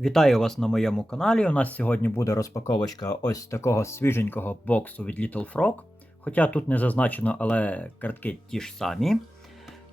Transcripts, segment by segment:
Вітаю вас на моєму каналі. У нас сьогодні буде розпаковочка ось такого свіженького боксу від Little Frog. Хоча тут не зазначено, але картки ті ж самі.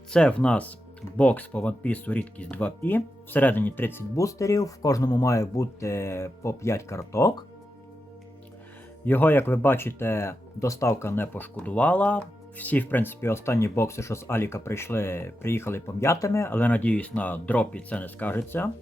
Це в нас бокс по One Piece рідкість 2P. Всередині 30 бустерів, в кожному має бути по 5 карток. Його, як ви бачите, доставка не пошкодувала. Всі, в принципі, останні бокси, що з Аліка прийшли, приїхали пом'ятими, але надіюсь, на дропі це не скажеться.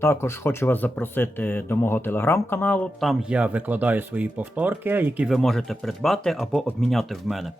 Також хочу вас запросити до мого телеграм-каналу. Там я викладаю свої повторки, які ви можете придбати або обміняти в мене.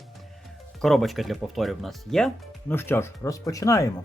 Коробочка для повторів в нас є. Ну що ж, розпочинаємо.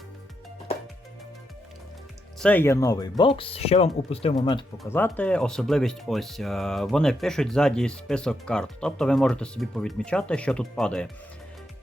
Це є новий бокс. Ще вам упустив момент показати. Особливість ось. е, Вони пишуть ззаді список карт. Тобто ви можете собі повідмічати, що тут падає.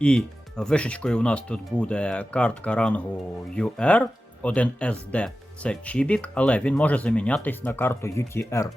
І вишечкою у нас тут буде картка рангу UR, 1 SD. Це Чібік, але він може замінятись на карту UTR.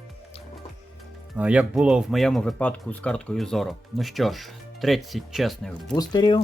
Е, Як було в моєму випадку з карткою Зоро. Ну що ж, 30 чесних бустерів.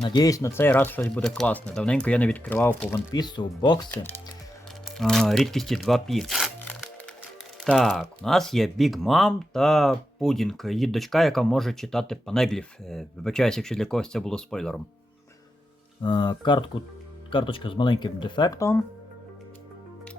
Надіюсь, на цей раз щось буде класне. Давненько я не відкривав по One Piece бокси рідкісті 2P. Так, у нас є Big Mom та Пудінг, її дочка, яка може читати панеглів. Е, Вибачаюсь, якщо для когось це було спойлером. Картку, карточка з маленьким дефектом.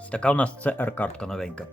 Така у нас це R-картка новенька.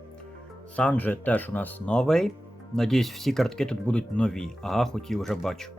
Санджи теж у нас новий. Надіюсь, всі картки тут будуть нові. Ага, хотів вже бачу.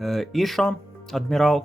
Е, Іша, адмірал.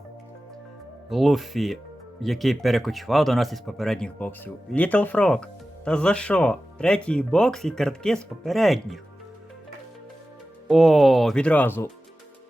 Луфі, який перекочував до нас із попередніх боксів. Little Frog. Та за що? Третій бокс і картки з попередніх. О, відразу.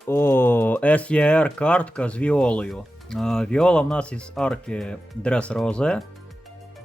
О, SER картка з Віолою. А, Віола в нас із арки Дрес Розе.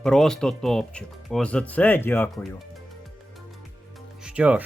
Просто топчик. О, за це дякую. Що ж,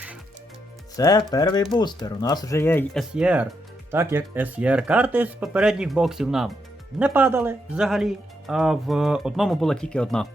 це перший бустер. У нас вже є й SER. Так як SER карти з попередніх боксів нам не падали взагалі, а в одному була тільки одна.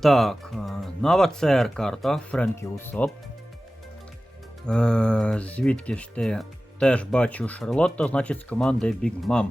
Так, е, нова CR карта Френкі Усоп. Е, звідки ж ти теж бачу Шарлотта, значить з команди Big Mom.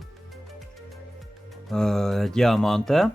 Е, Діаманте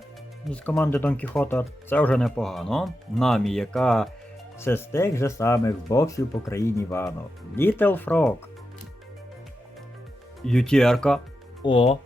з команди Дон Кіхота. Це вже непогано. Намі, яка це з тих же самих боксів по країні Вано. Little Frog. UTR-ка. О.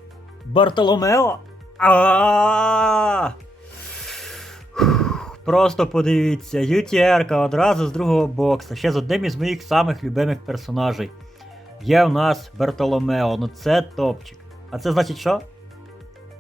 Бартоломео. А. Просто подивіться, UTR-ка одразу з другого бокса, ще з одним із моїх самих любимих персонажей. Є в нас Бартоломео, ну це топчик. А це значить що?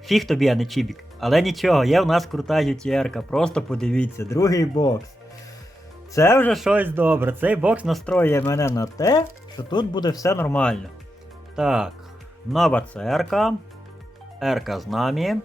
Фіг тобі, а не Чібік. Але нічого, є в нас крута UTR-ка, просто подивіться, другий бокс. Це вже щось добре. Цей бокс настроює мене на те, що тут буде все нормально. Так, нова ЦРК. Ерка з нами.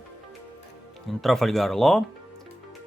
Трафальгар Ло.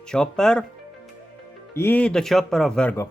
Чоппер. І до Чоппера Верго.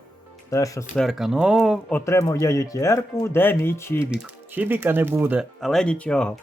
Що ЦРК. Ну, отримав я UTR-ку, де мій Чібік. Чібіка не буде, але нічого.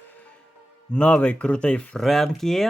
Новий крутий Френкі.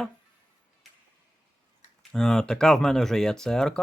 Е, така в мене вже є ЦРК.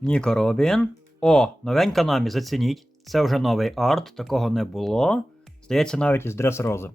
Ніко Робін. О, новенька намі, зацініть. Це вже новий арт, такого не було. Здається, навіть із Дрес Рози.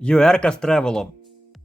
ЮРК з Тревелом.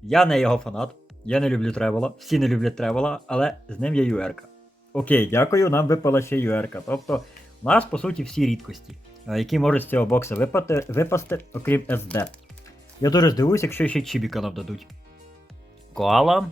Я не його фанат. Я не люблю Тревела. Всі не люблять Тревела, але з ним є ЮРК. Окей, дякую, нам випала ще ЮРК. Тобто, у нас, по суті, всі рідкості, е, які можуть з цього бокса випати, випасти, окрім СД. Я дуже здивуюсь, якщо ще Чібіка нам дадуть. Коала.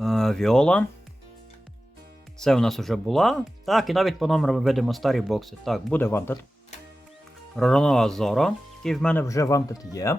Е, Віола. Це у нас вже була. Так, і навіть по номерам ми видимо старі бокси. Так, буде Wanted. Ророноа Зоро, який в мене вже Wanted є.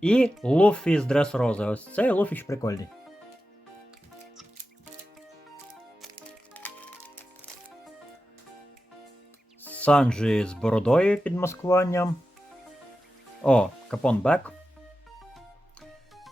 І Луфі з Дрес Рози. Ось цей Луфіч прикольний. Санджі з бородою під маскуванням. О, Капон Бек.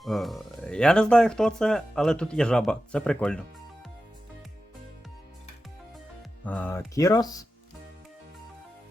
Е, я не знаю, хто це, але тут є жаба. Це прикольно. Е, Кірос.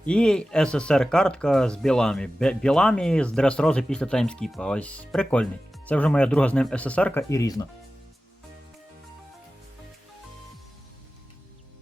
І СССР картка з білами. Білами з Дрес Рози після таймскіпа. Ось прикольний. Це вже моя друга з ним СССР і різна.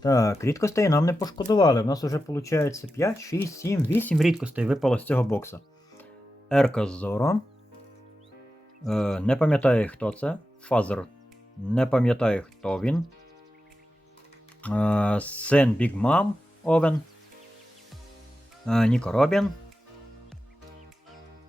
Так, рідкостей нам не пошкодували. У нас вже виходить 5, 6, 7, 8 рідкостей випало з цього бокса. Ерка Зоро. Е, не пам'ятаю, хто це. Фазер Не пам'ятаю, хто він. Е, Син Біг Мам Овен. Е, Ніко Робін.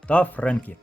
Та Френкі.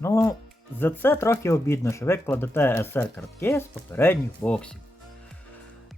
Ну, за це трохи обідно, що ви кладете SR картки з попередніх боксів.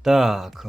Так.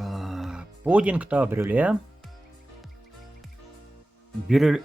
Пудінг та брюле.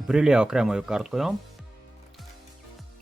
Брюле окремою карткою.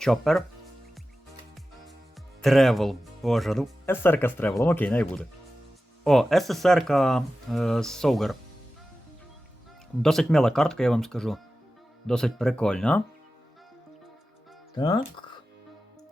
Чоппер. Тревел. Боже, ну СРК з тревелом, окей, не буде. О, ССРК е, Согар. Досить мила картка, я вам скажу. Досить прикольна. Так.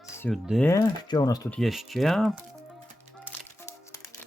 Сюди. Що у нас тут є ще?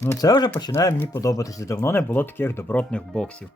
Ну, це вже починає мені подобатися. Давно не було таких добротних боксів.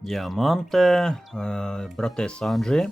Діаманти, е, брати Санджі.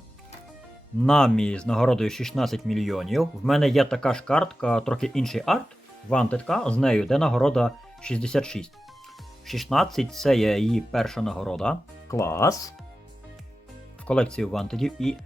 Намі з нагородою 16 мільйонів. В мене є така ж картка, трохи інший арт. Вантедка, з нею, де нагорода 66. 16 це є її перша нагорода. Клас. В колекцію вантедів і.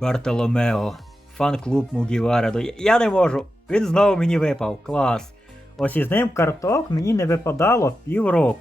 Бартоломео. Фан-клуб Мугіваредо. Я не можу. Він знову мені випав. Клас. Ось із ним карток мені не випадало півроку.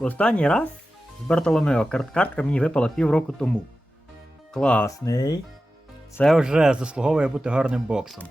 Останній раз з Бартоломео карт картка мені випала півроку тому. Класний. Це вже заслуговує бути гарним боксом.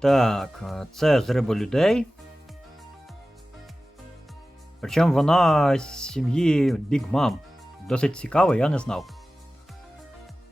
Так, е, це з риболюдей. Причому вона з сім'ї Big Mom. Досить цікаво, я не знав.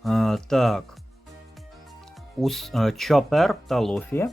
А, так. Ус, а, Чопер та Луфі.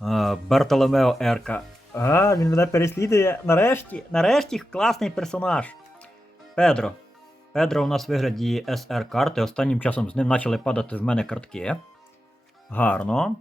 А, Бартоломео Ерка. А, він мене переслідує. Нарешті, нарешті класний персонаж. Педро. Педро у нас в вигляді SR карти. Останнім часом з ним почали падати в мене картки. Гарно.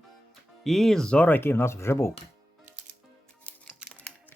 І Зоро, який в нас вже був.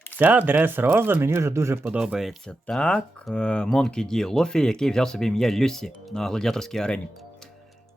Ця дрес Роза мені вже дуже подобається. Так, Монкі Ді Лофі, який взяв собі ім'я Люсі на гладіаторській арені.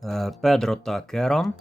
Е, Педро та Керон.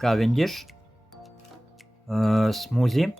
Кавендіш. Е, Смузі.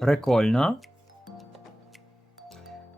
Прикольна.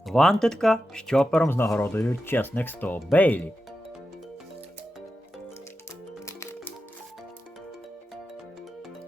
Вантедка з чопером з нагородою Чесник 100 Бейлі.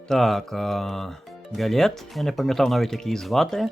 Так. А... Галет, я не пам'ятав навіть, як її звати.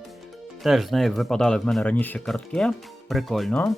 Теж з неї випадали в мене раніше картки. Прикольно.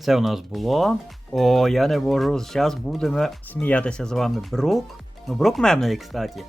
Це у нас було. О, я не можу. Зараз будемо сміятися з вами. Брук. Ну, Брук мемний, кстати.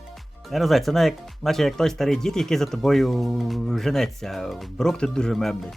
Я не знаю, це як, наче як той старий дід, який за тобою женеться. Брук тут дуже мемний.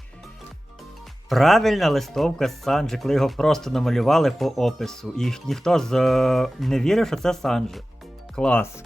Правильна листовка з Санджі, коли його просто намалювали по опису. І ніхто з, е, не вірив, що це Санджі. Клас.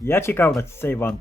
Я чекав на цей вант.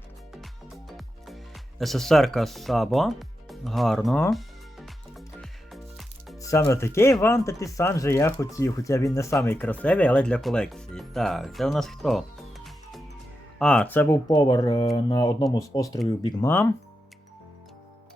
СССР Сабо. Гарно. Саме такий вант ти Санджи я хотів, хоча він не самий красивий, але для колекції. Так, це у нас хто? А, це був повар е, на одному з островів Big Mom.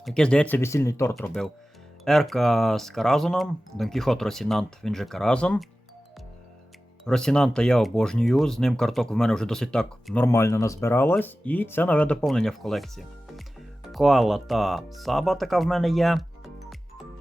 Який, здається, весільний торт робив. Ерка з Каразоном, Дон Кіхот Росінант, він же Каразон. Росінанта я обожнюю, з ним карток в мене вже досить так нормально назбиралось, і це нове доповнення в колекції. Коала та Саба така в мене є.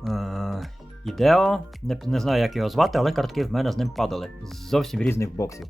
Е, Ідео, не, не знаю, як його звати, але картки в мене з ним падали з зовсім різних боксів.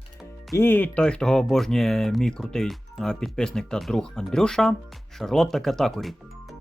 І той, хто обожнює мій крутий підписник та друг Андрюша, Шарлотта Катакурі.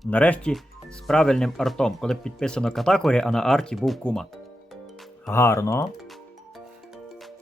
Нарешті з правильним артом, коли підписано Катакурі, а на арті був Кума. Гарно.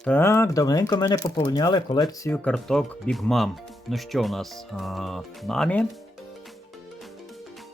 Так, давненько ми не поповняли колекцію карток Big Mom. Ну що у нас? А, Намі.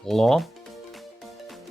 Ло.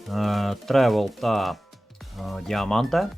Е, Тревел та е, Діаманте.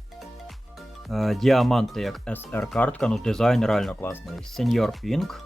Е, Діаманти як SR картка, ну дизайн реально класний. Сеньор Пінк.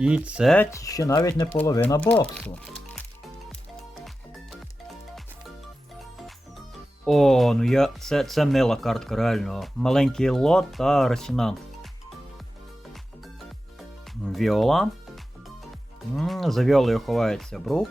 І це ще навіть не половина боксу. О, ну я. Це це мила картка, реально. Маленький лот та Росінант. Віола. За Віолою ховається Брук.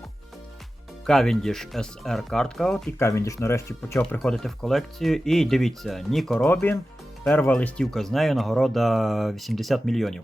Кавендіш SR. От і Кавендіш нарешті почав приходити в колекцію. І дивіться, Ніко Робін. Перша листівка з нею, нагорода 80 мільйонів.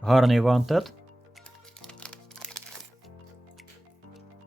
Гарний вантед.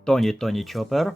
Тоні Тоні Чопер.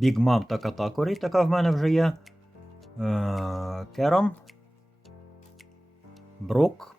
Big Mom та Катакорі, така в мене вже є. Е, Керон. Брук.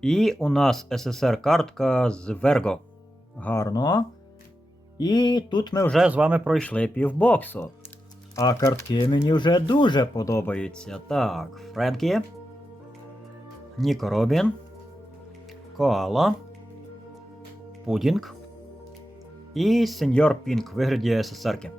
І у нас СССР картка з Верго. Гарно. І тут ми вже з вами пройшли півбоксу. А картки мені вже дуже подобаються. Так, Френкі. Ніко Робін. Коала. Пудінг. І Сеньор Пінк в вигляді СССРки.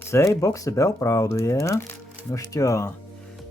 Цей бокс себе оправдує. Ну що,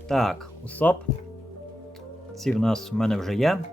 так, Усоп. Ці в нас в мене вже є.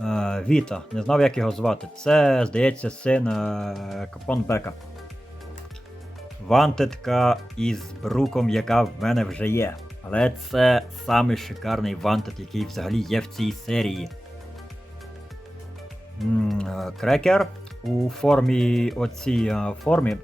Е, Віта, не знав, як його звати. Це, здається, син е, Капон Бека. Вантедка із бруком, яка в мене вже є. Але це самий шикарний вантед, який взагалі є в цій серії. Е, Крекер у формі оцій формі.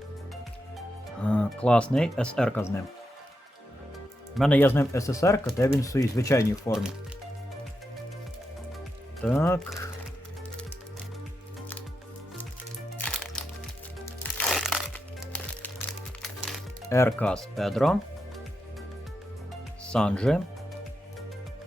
Класний, СР з ним. У мене є з ним ССР, де він в своїй звичайній формі. Так. РК з Педро. Санджі.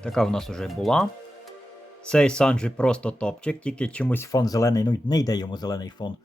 Така в нас вже була. Цей Санджі просто топчик, тільки чомусь фон зелений, ну не йде йому зелений фон.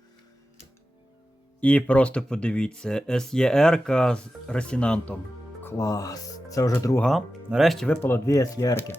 І просто подивіться, SER з Ресінантом. Клас. Це вже друга. Нарешті випало дві SER-ки.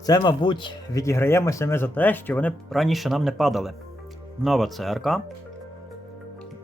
Це, мабуть, відіграємося ми за те, що вони раніше нам не падали. Нова ЦРК.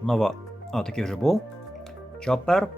Нова. А, такий вже був. Чоппер.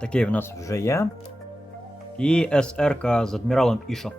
Такий в нас вже є. І СРК з адміралом Ішо.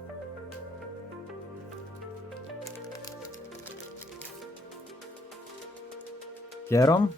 Керон.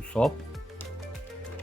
Усоп.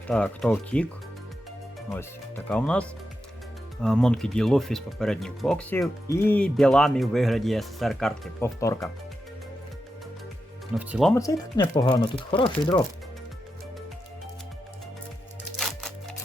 Так, хто втік? Ось така у нас. Монкі Ді Луфі з попередніх боксів. І Біламі в вигляді СССР картки. Повторка. Ну, в цілому це і так непогано, тут хороший дроп.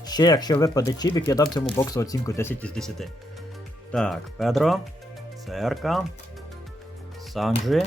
Ще якщо випаде чібік, я дам цьому боксу оцінку 10 із 10. Так, Педро, СРК, Санджі,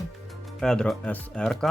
Педро СРК,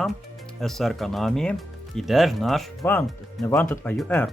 СРК Намі. І де ж наш Wanted? Не Wanted, а UR.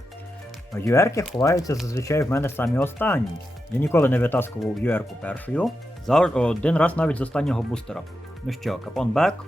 UR-ки ховаються зазвичай в мене самі останні. Я ніколи не витаскував UR-ку першою. Завжди один раз навіть з останнього бустера. Ну що, Капон Бек.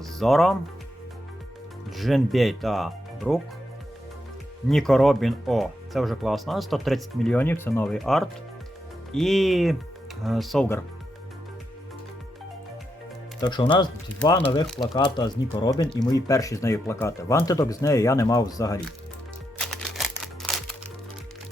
Зоро. Джинбей та Брук. Ніко Робін. О, це вже класно. 130 мільйонів, це новий арт. І. е, Солгар. Так що у нас два нових плаката з Ніко Робін і мої перші з нею плакати. Вантедок з нею я не мав взагалі.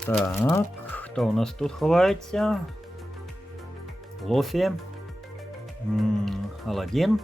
Так, хто у нас тут ховається? Лофі. Аладдін.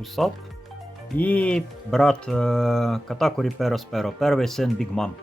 Усоп. І брат е, Катакурі Перосперо, перший син Біг Мам.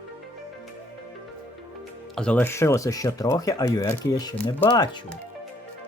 Залишилося ще трохи, а Юерки я ще не бачу.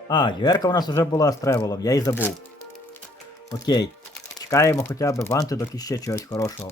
А, Юерка у нас вже була з тревелом, я й забув. Окей. Чекаємо хоча б вантидок і ще чогось хорошого.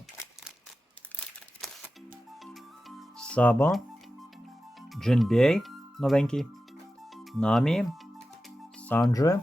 Сабо. Джинбей новенький. Намі. Санджи.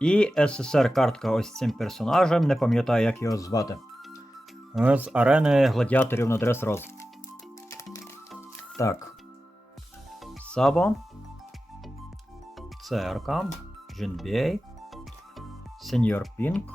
І СССР картка ось цим персонажем, не пам'ятаю, як його звати. З арени гладіаторів на Дрес Роз. Так. Сабо. ЦРК. Джинбей. Сеньор Пінк.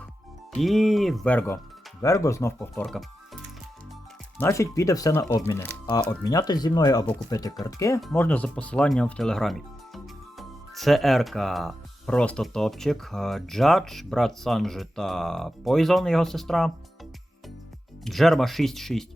І Верго. Верго знов повторка. Значить, піде все на обміни. А обміняти зі мною або купити картки можна за посиланням в телеграмі. ЦРК просто топчик. Е, Джадж, брат Санджи та Пойзон, його сестра. Джерма 6-6.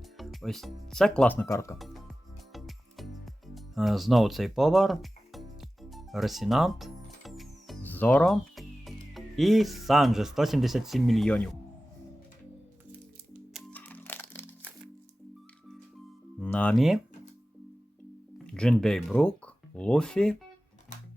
Ось це класна картка. Е, Знову цей повар. Ресінант. Зоро. І Санджи 177 мільйонів. Намі. Джинбей Брук. Луфі.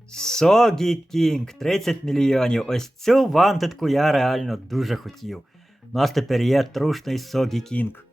Согі Кінг 30 мільйонів. Ось цю вантедку я реально дуже хотів. У нас тепер є трушний Согі Кінг.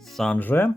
Санже.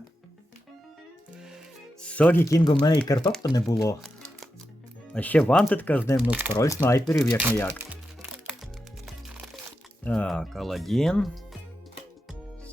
Согі Кінг у мене і карток то не було. А ще вантедка з ним, ну, король снайперів, як не як. Так, Аладдін.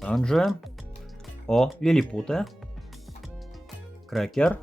Санже. О, Ліліпуте. Крекер.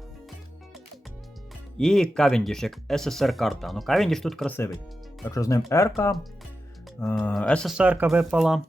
І Кавендіш, як СССР карта. Ну, Кавендіш тут красивий. Так що з ним РК, е, СССР випала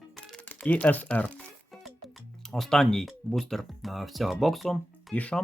і СР. Останній бустер е, в цього боксу. Іша.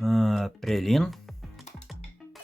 Е, Прелін.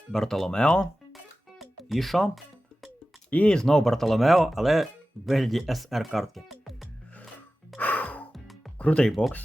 Бартоломео. Ішо. І знову Бартоломео, але в вигляді SR картки. Крутий бокс.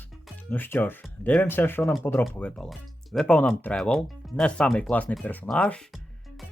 Ну що ж, дивимося, що нам по дропу випало. Випав нам Тревел. Не самий класний персонаж.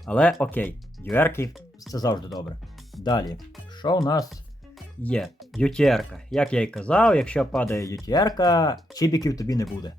Але окей, юерки це завжди добре. Далі, що у нас є? UTR-ка. Як я і казав, якщо падає UTR-ка, чібіків тобі не буде.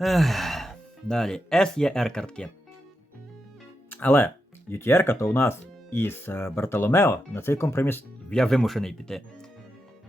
Ех. Далі, SER картки. Але UTR-ка то у нас із е, Бартоломео на цей компроміс я вимушений піти.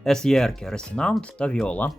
SER-ки Ресінант та Віола.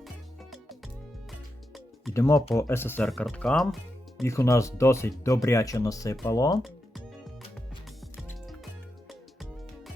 Йдемо по СССР карткам. Їх у нас досить добряче насипало.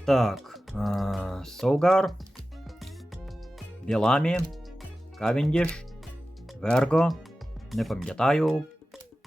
Так. е, Соугар. Біламі. Кавендіш. Верго. Не пам'ятаю.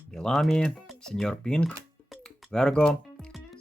Біламі. Сеньор Пінк. Верго.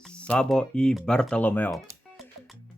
Сабо і Бартоломео.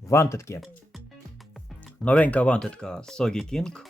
Вантедки. Новенька вантедка Согі Кінг.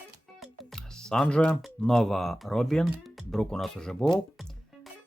Санже. Нова Робін. Брук у нас уже був.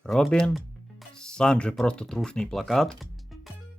Робін. Санджи просто трушний плакат.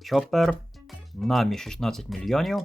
Чоппер. Намі 16 мільйонів.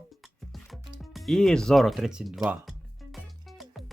І Зоро 32.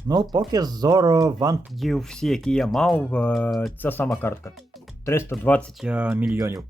Ну, поки Зоро вантедів всі, які я мав, е, ця сама картка. 320 е, мільйонів.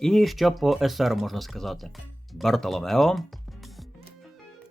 І що по СР можна сказати? Бартоломео.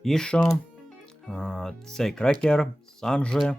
Ішо. Цей крекер. Санджи.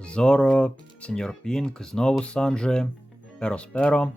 Зоро. Сеньор Пінк. Знову Санджи. Перосперо.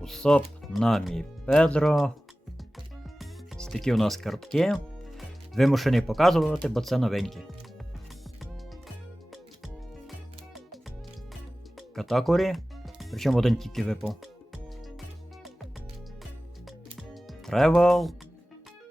Усоп. Намі Педро. Ось такі у нас картки. Вимушений показувати, бо це новенькі. Катакурі. Причому один тільки випав. Тревел.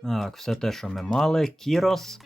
Так, все те, що ми мали. Кірос.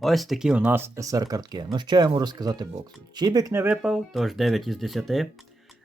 Ось такі у нас SR-картки. Ну що я можу сказати боксу? Чібік не випав, тож 9 із 10.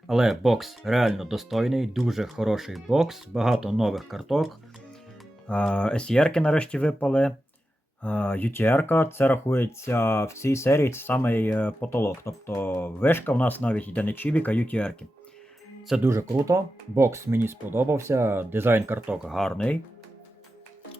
Але бокс реально достойний, дуже хороший бокс, багато нових карток. SR-ки нарешті випали. UTR-ка це рахується в цій серії це самий е, потолок. Тобто вишка в нас навіть йде не чібік, а UTR-ки. Це дуже круто. Бокс мені сподобався, дизайн карток гарний.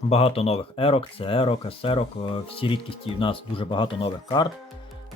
Багато нових ерок, це ерок, есерок, е, всі рідкісті в нас дуже багато нових карт.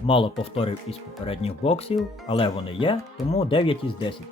Мало повторів із попередніх боксів, але вони є, тому 9 із 10.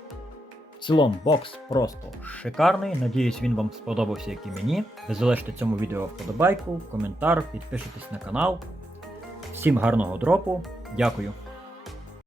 В цілому бокс просто шикарний. Надіюсь, він вам сподобався, як і мені. Ви залишите цьому відео вподобайку, коментар, підпишитесь на канал. Всім гарного дропу. Дякую.